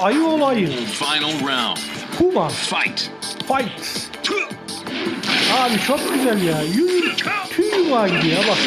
Ayı olayı. Final round. Kuma. Fight. Fight. Abi çok güzel ya. Yürü. Tüy yuvağı gibi ya bak.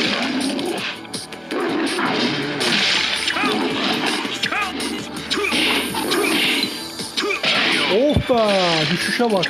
Oh be. Düşüşe bak.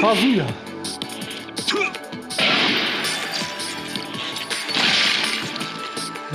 Kazuya.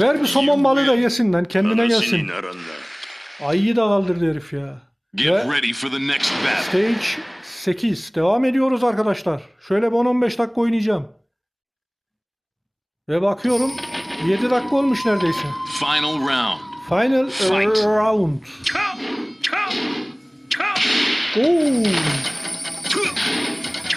Ver bir somon balığı da yesin lan. Kendine 話 Ayıyı da kaldırdı herif ya. Get Ve- ready for the next battle. Stage 8. Devam ediyoruz arkadaşlar. Şöyle bir 10-15 dakika oynayacağım. Ve bakıyorum 7 dakika olmuş neredeyse. Final round. Final Fight. round. Oo.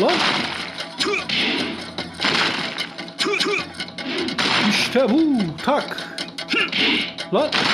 Lan. İşte bu. Tak. Lan.